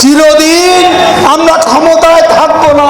চিরদিন আমরা ক্ষমতায় থাকব না।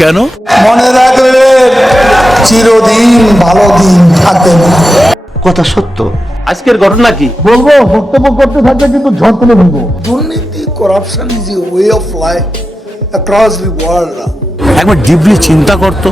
কেন? মনে রাখবেন চিরদিন ভালো দিন থাকে না। কথা সত্য। আজকের ঘটনা কি? বলব বক্তব্য করতে থাকলে কিন্তু ঝড় তুলে বলব দুর্নীতি corruption is a way of life across the world একবার ডিপলি চিন্তা করতো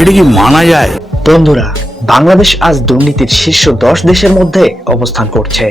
এটা কি মানা যায়? বন্ধুরা, বাংলাদেশ আজ দুর্নীতির শীর্ষ দশ দেশের মধ্যে অবস্থান করছে।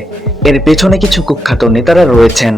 এর পেছনে কিছু কুখ্যাত নেতারা রয়েছেন।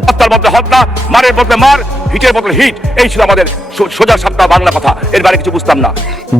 হিটের বদলে হিট। এই ছিল আমাদের সোজা সাপটা বাংলা কথা। এর বাইরে কিছু বুঝতাম না।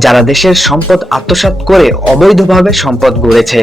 যারা দেশের সম্পদ আত্মসাৎ করে অবৈধভাবে সম্পদ গড়েছে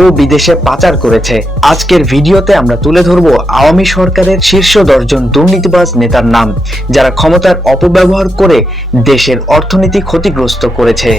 ও বিদেশে পাচার করেছে, আজকের ভিডিওতে আমরা তুলে ধরব আওয়ামী সরকারের শীর্ষ দশজন দুর্নীতিবাজ নেতার নাম, যারা ক্ষমতার অপব্যবহার করে দেশের অর্থনীতি ক্ষতিগ্রস্ত করেছে।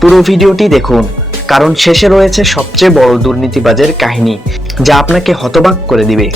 পুরো ভিডিওটি দেখুন, কারণ শেষে রয়েছে সবচেয়ে বড় দুর্নীতিবাজের কাহিনী, যা আপনাকে হতবাক করে দিবে।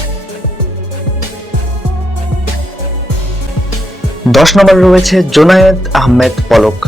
দশ নম্বরে রয়েছে জোনায়েদ আহমেদ পলক।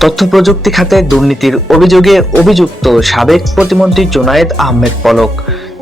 তথ্য প্রযুক্তি খাতে দুর্নীতির অভিযোগে অভিযুক্ত সাবেক প্রতিমন্ত্রী জোনায়েদ আহমেদ পলক।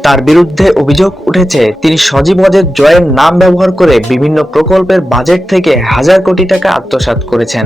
তার বিরুদ্ধে অভিযোগ উঠেছে, তিনি সজীব ওয়াজেদ জয়ের নাম ব্যবহার করে বিভিন্ন প্রকল্পের বাজেট থেকে হাজার কোটি টাকা আত্মসাৎ করেছেন।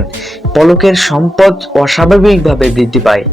পলকের সম্পদ অস্বাভাবিকভাবে বৃদ্ধি পায়,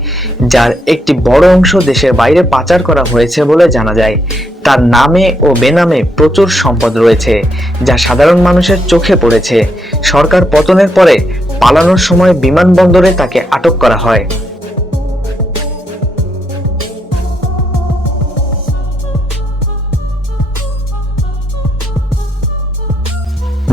যার একটি বড় অংশ দেশের বাইরে পাচার করা হয়েছে বলে জানা যায়। তার নামে ও বেনামে প্রচুর সম্পদ রয়েছে, যা সাধারণ মানুষের চোখে পড়েছে। সরকার পতনের পরে পালানোর সময় বিমানবন্দরে তাকে আটক করা হয়।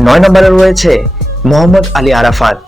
নয় নম্বরে রয়েছে মোহাম্মদ আলী আরাফাত।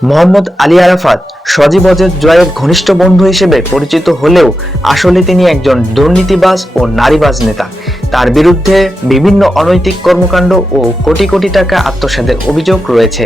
মোহাম্মদ আলী আরাফাত সজীব অজেদ জয়ের ঘনিষ্ঠ বন্ধু হিসেবে পরিচিত হলেও আসলে তিনি একজন দুর্নীতিবাজ ও নারীবাজ নেতা। তার বিরুদ্ধে বিভিন্ন অনৈতিক কর্মকাণ্ড ও কোটি কোটি টাকা আত্মসাদের অভিযোগ রয়েছে।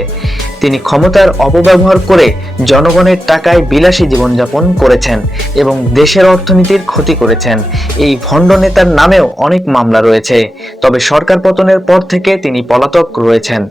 তিনি ক্ষমতার অপব্যবহার করে জনগণের টাকায় বিলাসী জীবনযাপন করেছেন এবং দেশের অর্থনীতির ক্ষতি করেছেন। এই ভণ্ড নেতার নামেও অনেক মামলা রয়েছে। তবে সরকার পতনের পর থেকে তিনি পলাতক রয়েছেন।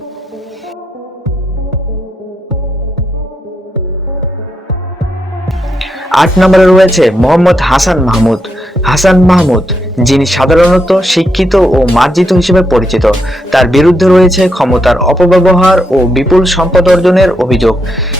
আট নম্বরে রয়েছে মোহাম্মদ হাসান মাহমুদ। হাসান মাহমুদ, যিনি সাধারণত শিক্ষিত ও মার্জিত হিসেবে পরিচিত, তার বিরুদ্ধে রয়েছে ক্ষমতার অপব্যবহার ও বিপুল সম্পদ অর্জনের অভিযোগ।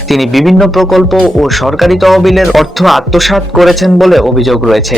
তিনি বিভিন্ন প্রকল্প ও সরকারি তহবিলের অর্থ আত্মসাৎ করেছেন বলে অভিযোগ রয়েছে।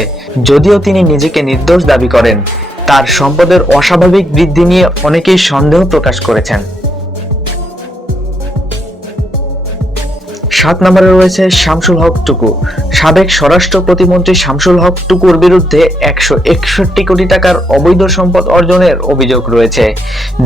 যদিও তিনি নিজেকে নির্দোষ দাবি করেন, তার সম্পদের অস্বাভাবিক বৃদ্ধি নিয়ে অনেকেই সন্দেহ প্রকাশ করেছেন। সাত নম্বরে রয়েছে শামসুল হক টুকু। সাবেক স্বরাষ্ট্র প্রতিমন্ত্রী শামসুল হক টুকুর বিরুদ্ধে একশো একষট্টি কোটি টাকার অবৈধ সম্পদ অর্জনের অভিযোগ রয়েছে।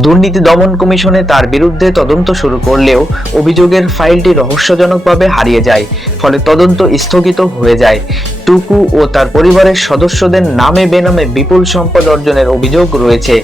দুর্নীতি দমন কমিশনে তার বিরুদ্ধে তদন্ত শুরু করলেও অভিযোগের ফাইলটি রহস্যজনকভাবে হারিয়ে যায়, ফলে তদন্ত স্থগিত হয়ে যায়। টুকু ও তার পরিবারের সদস্যদের নামে বেনামে বিপুল সম্পদ অর্জনের অভিযোগ রয়েছে,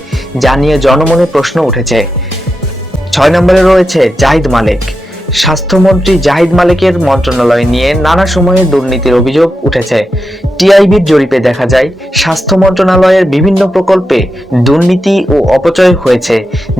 যা নিয়ে জনমনে প্রশ্ন উঠেছে। ছয় নম্বরে রয়েছে জাহিদ মালিক। স্বাস্থ্যমন্ত্রী জাহিদ মালিকের মন্ত্রণালয় নিয়ে নানা সময়ে দুর্নীতির অভিযোগ উঠেছে। টিআইবির জরিপে দেখা যায়, স্বাস্থ্য মন্ত্রণালয়ের বিভিন্ন প্রকল্পে দুর্নীতি ও অপচয় হয়েছে,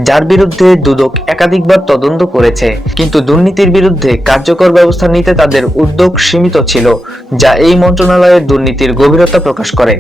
যার বিরুদ্ধে দুদক একাধিকবার তদন্ত করেছে। কিন্তু দুর্নীতির বিরুদ্ধে কার্যকর ব্যবস্থা নিতে তাদের উদ্যোগ সীমিত ছিল, যা এই মন্ত্রণালয়ের দুর্নীতির গভীরতা প্রকাশ করে।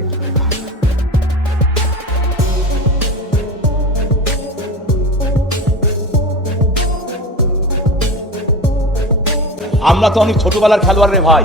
আমরা তো অনেক ছোটবেলার খেলোয়াড় রে ভাই।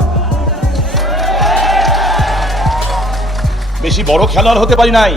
বেশি বড় খেলোয়াড় হতে পারি নাই।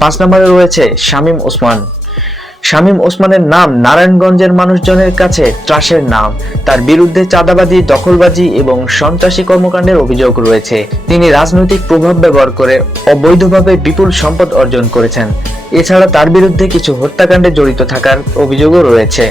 পাঁচ নম্বরে রয়েছে শামীম ওসমান। শামীম ওসমানের নাম নারায়ণগঞ্জের মানুষজনের কাছে ত্রাসের নাম। তার বিরুদ্ধে চাঁদাবাজি, দখলবাজি এবং সন্ত্রাসী কর্মকাণ্ডের অভিযোগ রয়েছে। তিনি রাজনৈতিক প্রভাব ব্যবহার করে অবৈধভাবে বিপুল সম্পদ অর্জন করেছেন। এছাড়া তার বিরুদ্ধে কিছু হত্যাকাণ্ডে জড়িত থাকার অভিযোগও রয়েছে।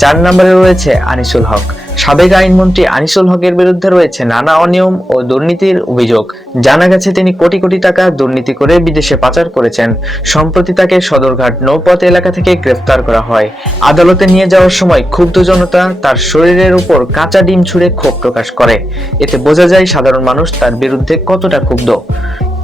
চার নম্বরে রয়েছে আনিসুল হক। সাবেক আইনমন্ত্রী আনিসুল হকের বিরুদ্ধে রয়েছে নানা অনিয়ম ও দুর্নীতির অভিযোগ। জানা গেছে তিনি কোটি কোটি টাকা দুর্নীতি করে বিদেশে পাচার করেছেন। সম্প্রতি তাকে সদরঘাট নৌপথ এলাকা থেকে গ্রেফতার করা হয়। আদালতে নিয়ে যাওয়ার সময় ক্ষুব্ধ জনতা তার শরীরের উপর কাঁচা ডিম ছুঁড়ে ক্ষোভ প্রকাশ করে। এতে বোঝা যায় সাধারণ মানুষ তার বিরুদ্ধে কতটা ক্ষুব্ধ।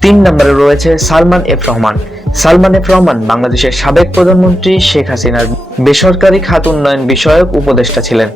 তিন নম্বরে রয়েছে সালমান এফ রহমান। সালমান এফ রহমান বাংলাদেশের সাবেক প্রধানমন্ত্রী শেখ হাসিনার বেসরকারি খাত উন্নয়ন বিষয়ক উপদেষ্টা ছিলেন।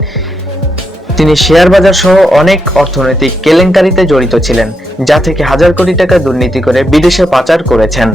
তিনি শেয়ার বাজার সহ অনেক অর্থনৈতিক কেলেঙ্কারিতে জড়িত ছিলেন, যা থেকে হাজার কোটি টাকা দুর্নীতি করে বিদেশে পাচার করেছেন।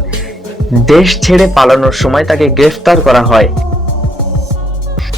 দেশ ছেড়ে পালানোর সময় তাকে গ্রেফতার করা হয়।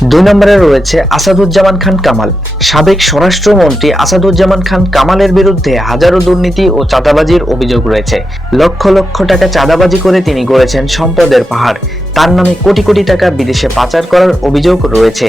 দুই নম্বরে রয়েছে আসাদুজ্জামান খান কামাল। সাবেক স্বরাষ্ট্রমন্ত্রী আসাদুজ্জামান খান কামালের বিরুদ্ধে হাজারো দুর্নীতি ও চাঁদাবাজির অভিযোগ রয়েছে। লক্ষ লক্ষ টাকা চাঁদাবাজি করে তিনি গড়েছেন সম্পদের পাহাড়। তার নামে কোটি কোটি টাকা বিদেশে পাচার করার অভিযোগ রয়েছে।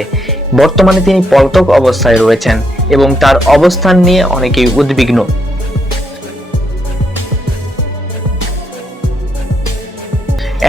বর্তমানে তিনি পলাতক অবস্থায় রয়েছেন এবং তার অবস্থান নিয়ে অনেকেই উদ্বিগ্ন।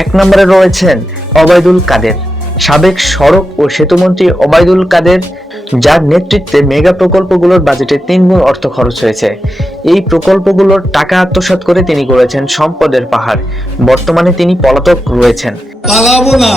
এক নম্বরে রয়েছেন অবায়দুল কাদের। সাবেক সড়ক ও সেতুমন্ত্রী ওবায়দুল কাদের যার নেতৃত্বে মেগা প্রকল্পগুলোর বাজেটে তিন গুণ অর্থ খরচ হয়েছে। এই প্রকল্পগুলোর টাকা আত্মসাৎ করে তিনি করেছেন সম্পদের পাহাড়। বর্তমানে তিনি পলাতক রয়েছেন। পালাবো না।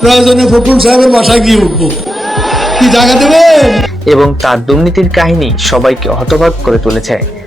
প্রয়োজনে ফকুল সাহেবের বাসায় গিয়ে উঠবো। কি জায়গা দেবেন? এবং তার দুর্নীতির কাহিনী সবাইকে হতবাক করে তুলেছে।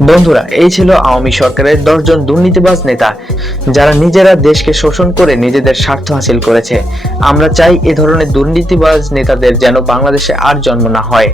বন্ধুরা, এই ছিল আওয়ামী সরকারের দশজন দুর্নীতিবাজ নেতা, যারা নিজেরা দেশকে শোষণ করে নিজেদের স্বার্থ হাসিল করেছে। আমরা চাই এ ধরনের দুর্নীতিবাজ নেতাদের যেন বাংলাদেশে আর জন্ম না হয়।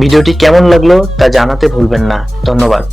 ভিডিওটি কেমন লাগল তা জানাতে ভুলবেন না। ধন্যবাদ।